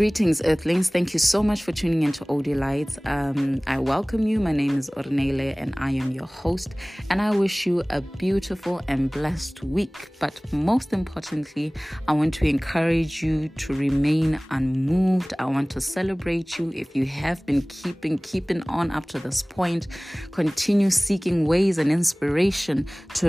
Greetings, Earthlings. Thank you so much for tuning into OD Lights. Um, I welcome you. My name is Ornele and I am your host. And I wish you a beautiful and blessed week. But most importantly, I want to encourage you to remain unmoved. I want to celebrate you if you have been keeping keeping on up to this point. Continue seeking ways and inspiration to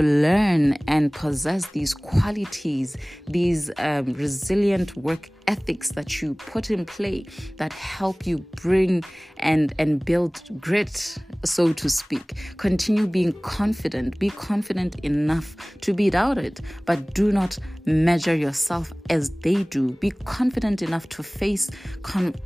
learn and possess these qualities, these um, resilient work ethics that you put in play that help you bring and and build grit so to speak. Continue being confident. Be confident enough to be doubted but do not measure yourself as they do. Be confident enough to face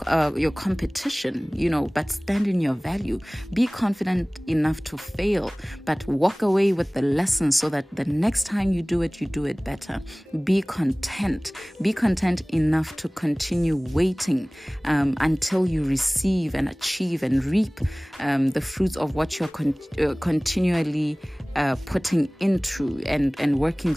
uh, your competition you know but stand in your value. Be confident enough to fail but walk away with the lesson so that the next time you do it you do it better. Be content. Be content enough enough to continue waiting um, until you receive and achieve and reap um, the fruits of what you're con- uh, continually uh, putting into and, and working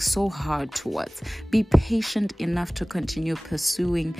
so hard towards. Be patient enough to continue pursuing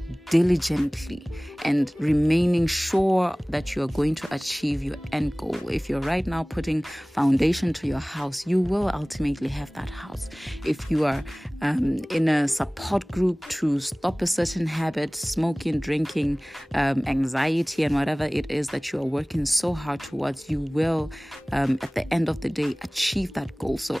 diligently and remaining sure that you are going to achieve your end goal. If you're right now putting foundation to your house, you will ultimately have that house. If you are um, in a support group to stop a certain habit, smoking, drinking, um, anxiety, and whatever it is that you are working so hard towards, you will, um, at the end of the day, achieve that goal. So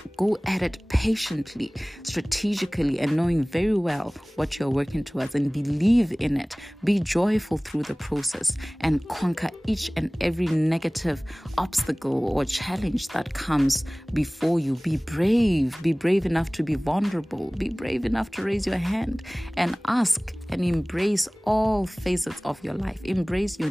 go at it patiently, strategically, and knowing very well what you're working towards and believe in it. Be joyful through the process and conquer each and every negative obstacle or challenge that comes before you. Be brave. Be brave enough to be vulnerable. Be brave enough to raise your hand and ask and embrace all facets of your life. Embrace your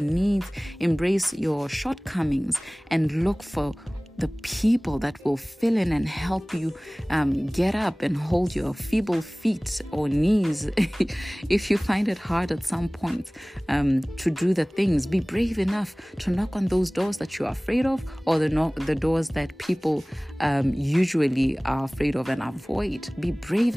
needs, embrace your shortcomings, and look for the people that will fill in and help you um, get up and hold your feeble feet or knees. if you find it hard at some point um, to do the things, be brave enough to knock on those doors that you're afraid of or the, no- the doors that people um, usually are afraid of and avoid. Be brave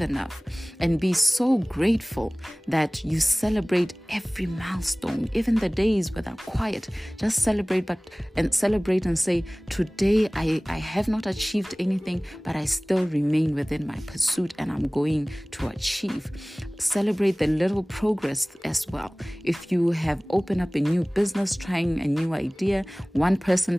enough and be so grateful that you celebrate every milestone, even the days where they're quiet. Just celebrate, but and celebrate and say, Today I, I have not achieved anything, but I still remain within my pursuit and I'm going to achieve. Celebrate the little progress as well. If you have opened up a new business, trying a new idea, one person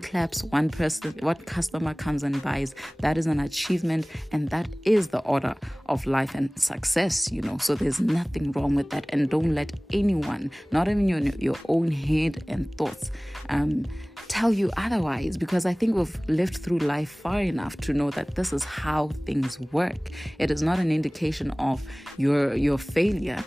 claps, one person, one customer comes and buys, that is an achievement and that is the order of life and success, you know. So there's nothing wrong with that. And don't let anyone, not even your, your own head and thoughts, um, tell you otherwise because I think we've lived through life far enough to know that this is how things work. It is not an indication of your your failure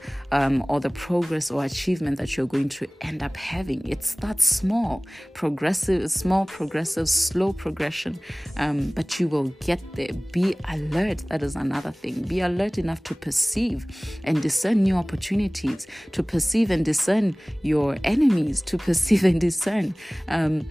um, or the progress or achievement that you're going to end up having. It starts small, progressive, small, progressive, slow progression, um, but you will get there. Be alert. That is another thing. Be alert enough to perceive and discern new opportunities, to perceive and discern your enemies, to perceive and discern. Um,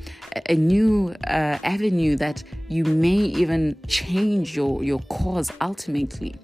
a new uh, avenue that you may even change your your cause ultimately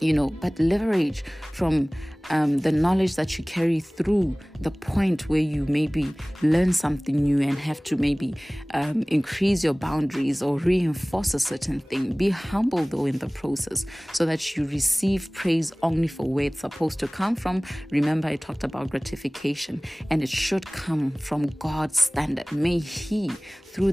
you know but leverage from um, the knowledge that you carry through the point where you maybe learn something new and have to maybe um, increase your boundaries or reinforce a certain thing. Be humble though in the process so that you receive praise only for where it's supposed to come from. Remember, I talked about gratification and it should come from God's standard. May He, through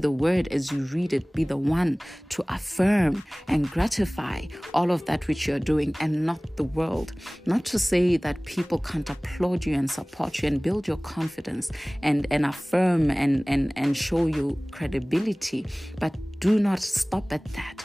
the word as you read it, be the one to affirm and gratify all of that which you're doing and not the world. Not to say that people can't applaud you and support you and build your confidence and, and affirm and, and, and show you credibility, but do not stop at that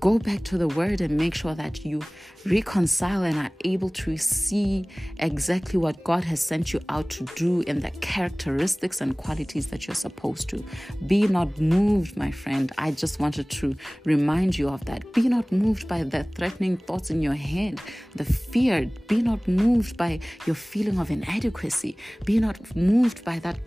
go back to the word and make sure that you reconcile and are able to see exactly what God has sent you out to do in the characteristics and qualities that you're supposed to. Be not moved, my friend. I just wanted to remind you of that. Be not moved by the threatening thoughts in your head, the fear. Be not moved by your feeling of inadequacy. Be not moved by that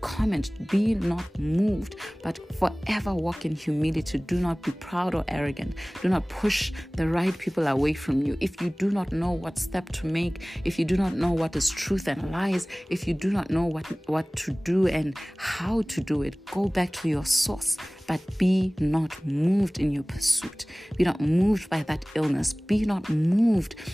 comment. Be not moved, but forever walk in humility. Do not be proud or arrogant. Do not push the right people away from you, if you do not know what step to make, if you do not know what is truth and lies, if you do not know what, what to do and how to do it, go back to your source but be not moved in your pursuit. Be not moved by that illness. Be not moved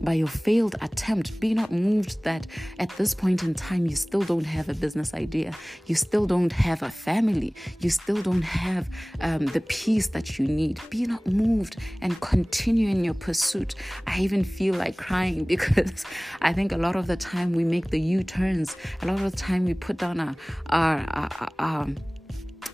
by your failed attempt. Be not moved that at this point in time you still don't have a business idea. You still don't have a family. You still don't have um, the peace that you need. Be not moved and continue in your pursuit. I even feel like crying because I think a lot of the time we make the U turns. A lot of the time we put down our, our, our, our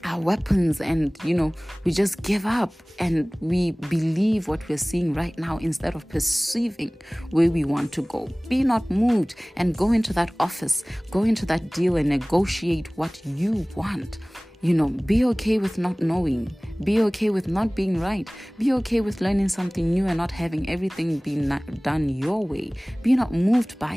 our weapons and you know we just give up and we believe what we're seeing right now instead of perceiving where we want to go be not moved and go into that office go into that deal and negotiate what you want you know, be okay with not knowing. Be okay with not being right. Be okay with learning something new and not having everything be done your way. Be not moved by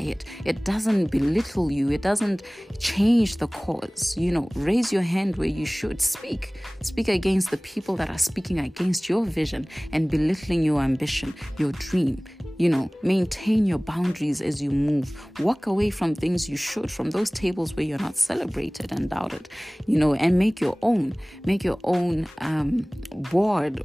it. It doesn't belittle you, it doesn't change the cause. You know, raise your hand where you should. Speak. Speak against the people that are speaking against your vision and belittling your ambition, your dream you know, maintain your boundaries as you move. Walk away from things you should, from those tables where you're not celebrated and doubted, you know, and make your own. Make your own um, board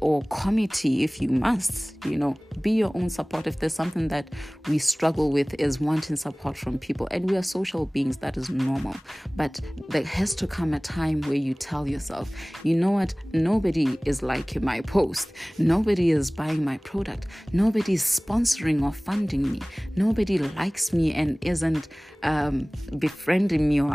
or committee if you must, you know, be your own support. If there's something that we struggle with, is wanting support from people, and we are social beings, that is normal. But there has to come a time where you tell yourself, you know what, nobody is liking my post, nobody is buying my product, nobody is sponsoring sponsoring or funding me. Nobody likes me and isn't um, befriending me or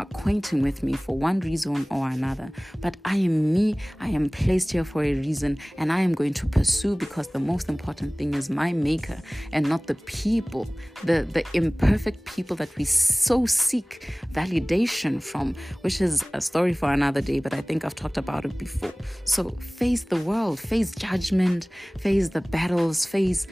acquainting with me for one reason or another. But I am me. I am placed here for a reason and I am going to pursue because the most important thing is my maker and not the people, the, the imperfect people that we so seek validation from, which is a story for another day, but I think I've talked about it before. So face the world, face judgment, face the battles, face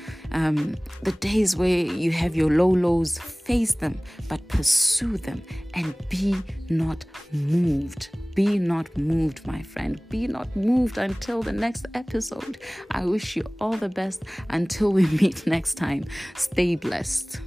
um, the days where you have your low lows, face them, but pursue them and be not moved. Be not moved, my friend. Be not moved until the next episode. I wish you all the best until we meet next time. Stay blessed.